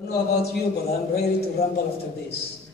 I don't know about you, but I'm ready to rumble after this.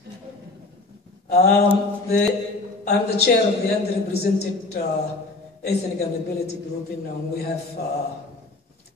Um, the, I'm the chair of the underrepresented uh, ethnic and ability group, and we have. Uh,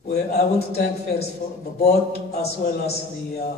I want to thank first for the board as well as the uh,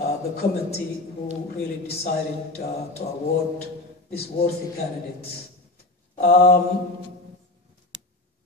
uh the committee who really decided uh, to award these worthy candidates. Um,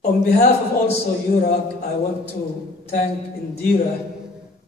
on behalf of also UREAG, I want to thank Indira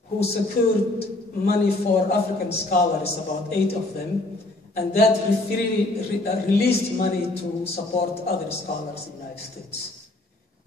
who secured money for African scholars, about eight of them, and that uh, released money to support other scholars in the United States.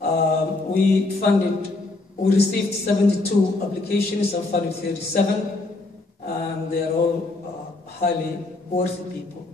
Um, we funded, we received 72 applications and funded 37, and they are all uh, highly worthy people.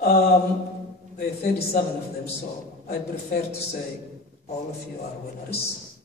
Um, there are 37 of them, so I prefer to say all of you are winners.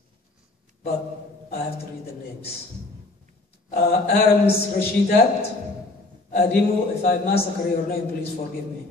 But I have to read the names. Uh, Rashidat, Adimu, if I massacre your name, please forgive me.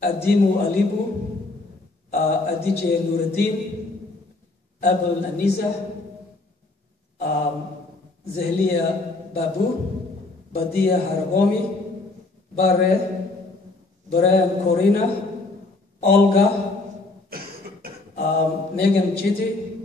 Adimu Alibu, uh, Adije Nuruddin, Abul Aniza, um, Zehlia Babu, Badia Haragomi, Bare, Brian Corina, Olga, um, Megan Chidi,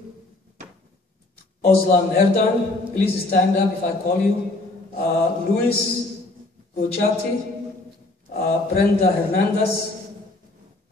Oslan Erdan, please stand up if I call you. Uh, Luis Guchati, uh, Brenda Hernandez,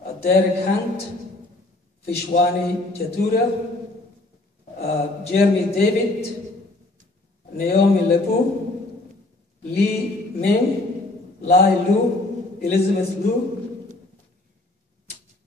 uh, Derek Hunt, Fishwani Jadura, uh, Jeremy David, Naomi Lepu, Lee Ming, Lai Lu, Elizabeth Lu,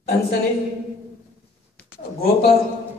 Anthony, Gopa,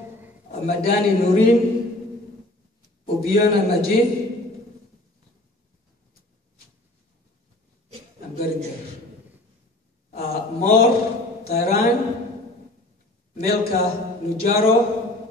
Madani Nurin, Ubiana Majid. I'm getting there. Uh, Mor Tyran, Milka Nujaro,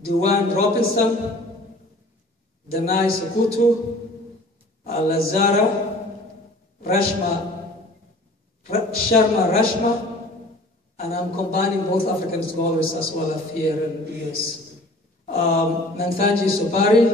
Duan Robinson, Danai Sakutu, uh, Lazara, Rashma, Sharma Rashma, and I'm combining both African scholars as well as here in the US um, Manfanji Sobari,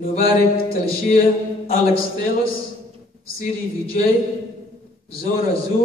Nubarik Talashia, Alex Thelis, Siri Vijay, Zora Zu,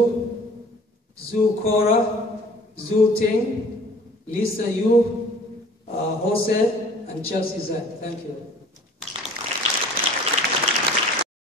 Zu Kora, Zu Ting, Lisa Yu, uh, Jose, and Chelsea Zach. Thank you.